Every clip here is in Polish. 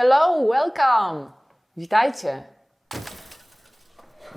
Hello, welcome! Witajcie!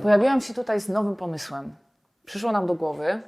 Pojawiłam się tutaj z nowym pomysłem. Przyszło nam do głowy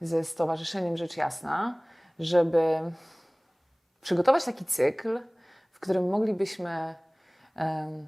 ze Stowarzyszeniem Rzecz Jasna, żeby przygotować taki cykl, w którym moglibyśmy em,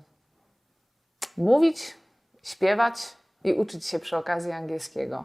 mówić, śpiewać i uczyć się przy okazji angielskiego.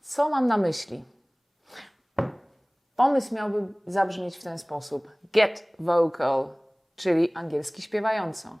Co mam na myśli? Pomysł miałby zabrzmieć w ten sposób: get vocal, czyli angielski śpiewająco.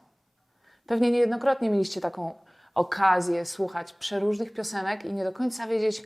Pewnie niejednokrotnie mieliście taką okazję słuchać przeróżnych piosenek i nie do końca wiedzieć,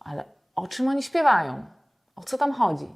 ale o czym oni śpiewają, o co tam chodzi.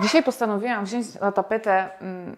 Dzisiaj postanowiłam wziąć na tapetę mm,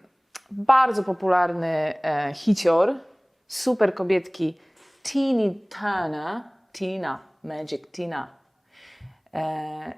bardzo popularny e, hicior super kobietki Tini Turner, Tina, Magic Tina. E,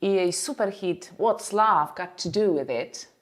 I jej super hit What's Love Got to Do With It.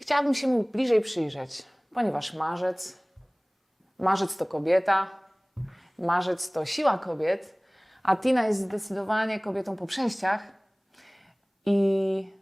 Chciałabym się mu bliżej przyjrzeć, ponieważ marzec, marzec to kobieta, marzec to siła kobiet, a Tina jest zdecydowanie kobietą po przejściach i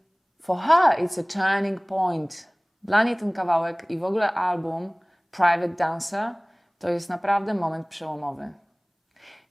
for her it's a turning point. Dla niej ten kawałek i w ogóle album Private Dancer to jest naprawdę moment przełomowy.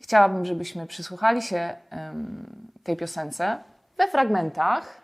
Chciałabym, żebyśmy przysłuchali się em, tej piosence we fragmentach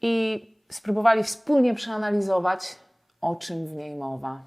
i spróbowali wspólnie przeanalizować, o czym w niej mowa.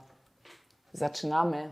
Zaczynamy.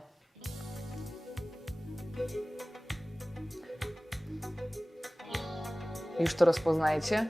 Już to rozpoznajecie?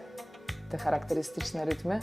Te charakterystyczne rytmy?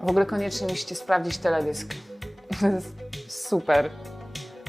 W ogóle koniecznie musicie sprawdzić teledysk. Super.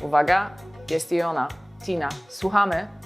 Uwaga, jest i ona, Tina. Słuchamy.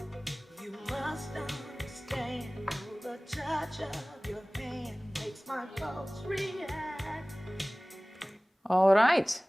All right.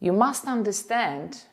You must understand,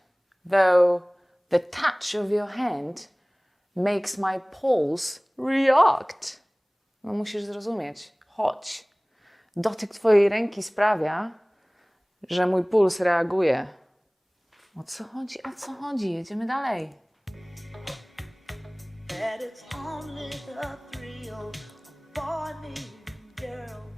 though the touch of your hand makes my pulse react. No musisz zrozumieć. Chodź. Dotyk twojej ręki sprawia, że mój puls reaguje. O co chodzi? O co chodzi? Jedziemy dalej. That it's only the thrill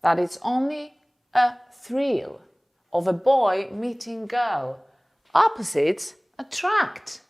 That it's only a thrill of a boy meeting girl. Opposites attract.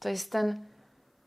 To jest ten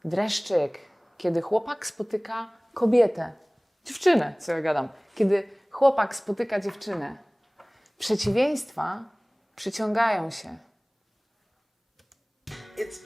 dreszczyk, kiedy chłopak spotyka kobietę, dziewczynę, co ja gadam. Kiedy chłopak spotyka dziewczynę, przeciwieństwa przyciągają się. It's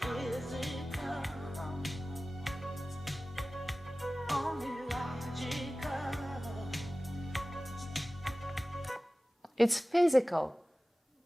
It's physical,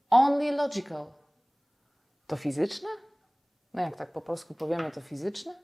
only logical. To fizyczne? No jak tak po polsku powiemy, to fizyczne?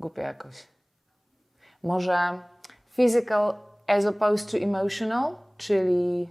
Głupie jakoś. Może physical as opposed to emotional, czyli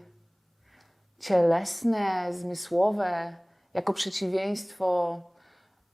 cielesne, zmysłowe, jako przeciwieństwo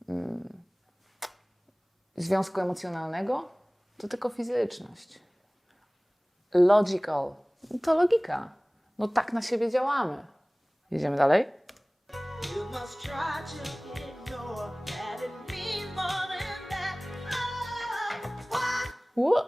mm, związku emocjonalnego? To tylko fizyczność. Logical. To logika. No tak na siebie działamy. Jedziemy dalej? You must try to ignore that it means more than that. What? Wha-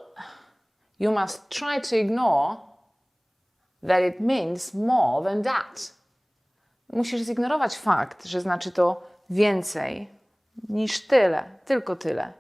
You must try to ignore that it means more than that. Musisz zignorować fakt, że znaczy to więcej niż tyle, tylko tyle.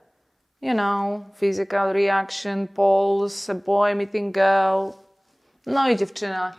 You know, physical reaction, pulse, a boy meeting girl. No i dziewczyna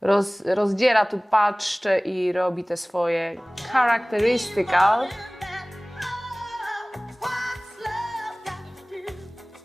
roz, rozdziera tu patrzcze i robi te swoje characteristical. What's love got to do?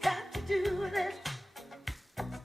Got to do with it?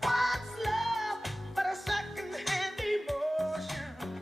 What's love but a second-hand emotion?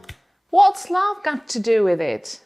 What's love got to do with it?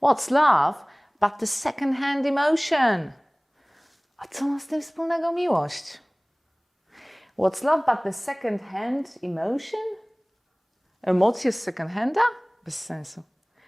What's love but the second-hand emotion? A co ma z tym wspólnego miłość? What's love but the second-hand emotion? Emocje z second-handa? Bez sensu.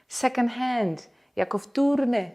Second-hand, jako wtórny,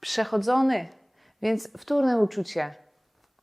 przechodzony, więc wtórne uczucie.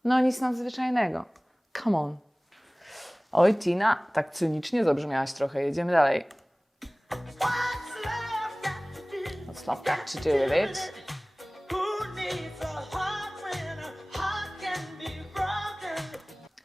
No nic nadzwyczajnego. Come on. Oj, Tina, tak cynicznie zabrzmiałaś trochę. Jedziemy dalej. What's love got to do with it?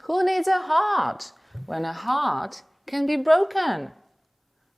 Who needs a heart when a heart can be broken?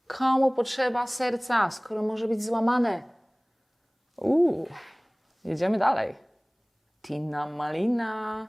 Komu potrzeba serca, skoro może być złamane? Uuu, jedziemy dalej. Tina Malina.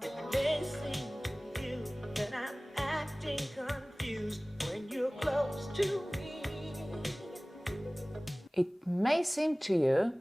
It may seem to you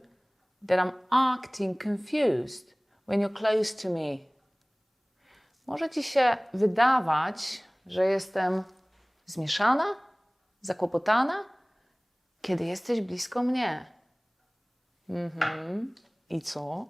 that I'm acting confused when you're close to me. Może ci się wydawać, że jestem zmieszana, zakłopotana, kiedy jesteś blisko mnie. Mhm. I co?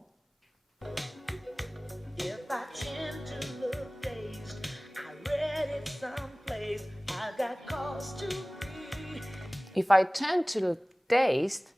If I tend to look dazed,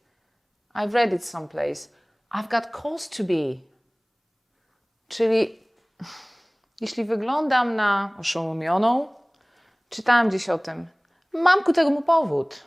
I've read it someplace. I've got cause to be. Czyli jeśli wyglądam na oszałamioną, czytałam gdzieś o tym. Mam ku temu powód.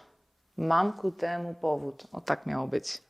Mam ku temu powód. O tak miało być.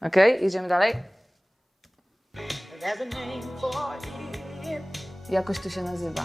Ok, idziemy dalej. Jakoś to się nazywa.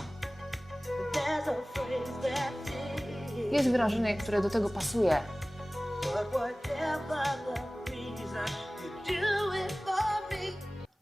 Jest wyrażenie, które do tego pasuje.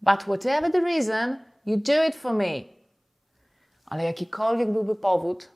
But whatever the reason, you do it for me. Ale jakikolwiek byłby powód,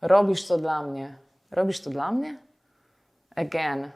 robisz to dla mnie. Robisz to dla mnie? Again,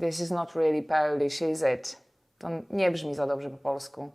this is not really Polish, is it? To nie brzmi za dobrze po polsku.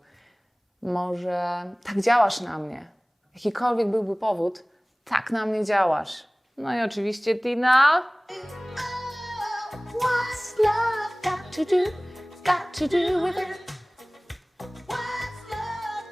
Może tak działasz na mnie. Jakikolwiek byłby powód, tak na mnie działasz. No i oczywiście Tina. What's love got to do? With it. What's love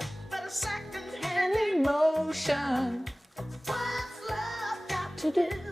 What's love got to do?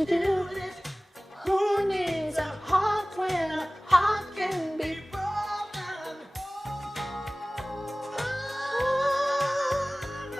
To do with it. Who needs a heart when a heart can be broken.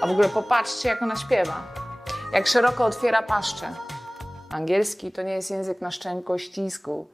A w ogóle popatrzcie, jak ona śpiewa. Jak szeroko otwiera paszczę. Angielski to nie jest język na szczękościsku.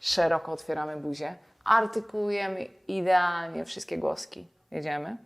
Szeroko otwieramy buzię. Artykułujemy idealnie wszystkie głoski. Jedziemy.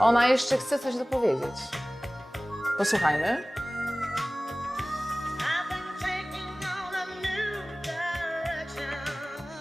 Ona jeszcze chce coś dopowiedzieć. Posłuchajmy.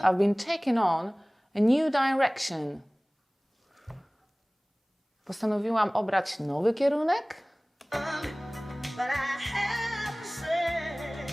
I've been taking on a new direction. Postanowiłam obrać nowy kierunek,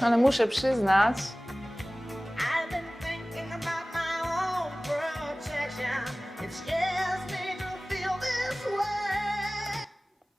ale muszę przyznać,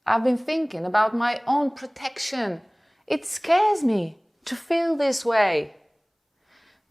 I've been thinking about my own protection. It scares me to feel this way.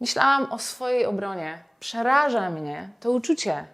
Myślałam o swojej obronie. Przeraża mnie to uczucie.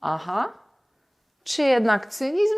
Aha. Czy jednak cynizm,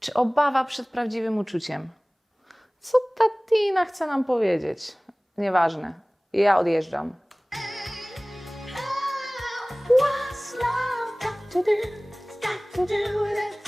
czy obawa przed prawdziwym uczuciem? Co ta Tina chce nam powiedzieć? Nieważne. Ja odjeżdżam. Oh, what's love got to do? Got to do with it.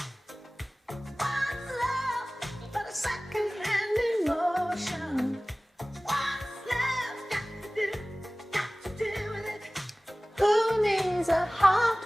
A got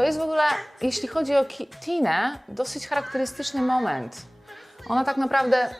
to jest w ogóle, jeśli chodzi o Tinę, dosyć charakterystyczny moment. Ona tak naprawdę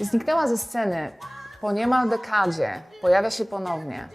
zniknęła ze sceny po niemal dekadzie, pojawia się ponownie.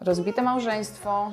Rozbite małżeństwo,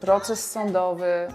proces sądowy,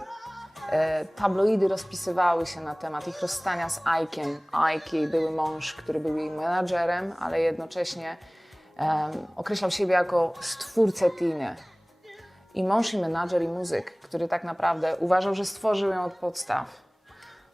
e, tabloidy rozpisywały się na temat ich rozstania z Ike'iem. Ike, były mąż, który był jej menadżerem, ale jednocześnie em, określał siebie jako stwórcę Tiny. I mąż, i menadżer, i muzyk, który tak naprawdę uważał, że stworzył ją od podstaw.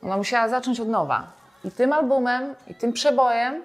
Ona musiała zacząć od nowa. I tym albumem, i tym przebojem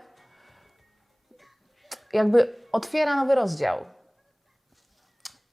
jakby otwiera nowy rozdział.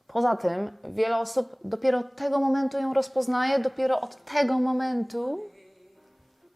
Poza tym wiele osób dopiero od tego momentu ją rozpoznaje, dopiero od tego momentu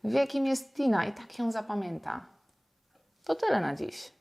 wie, kim jest Tina i tak ją zapamięta. To tyle na dziś.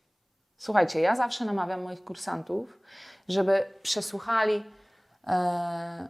Słuchajcie, ja zawsze namawiam moich kursantów, żeby przesłuchali e,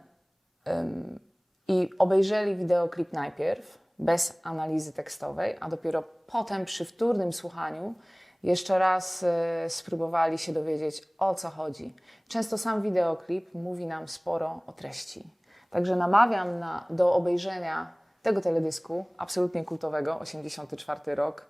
em, i obejrzeli wideoklip najpierw, bez analizy tekstowej, a dopiero potem przy wtórnym słuchaniu jeszcze raz e, spróbowali się dowiedzieć o co chodzi. Często sam wideoklip mówi nam sporo o treści. Także namawiam na, do obejrzenia tego teledysku, absolutnie kultowego, 84 rok,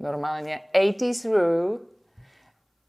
normalnie 80s Rule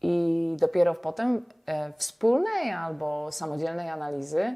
i dopiero potem e, wspólnej albo samodzielnej analizy.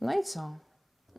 No i co?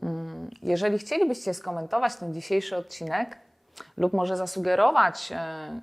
Mm, Jeżeli chcielibyście skomentować ten dzisiejszy odcinek lub może zasugerować e,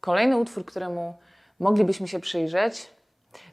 kolejny utwór, któremu moglibyśmy się przyjrzeć,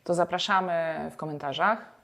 to zapraszamy w komentarzach.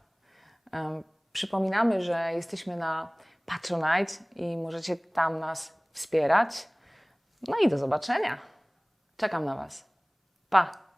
Przypominamy, że jesteśmy na Patronite i możecie tam nas wspierać. No i do zobaczenia. Czekam na Was. Pa!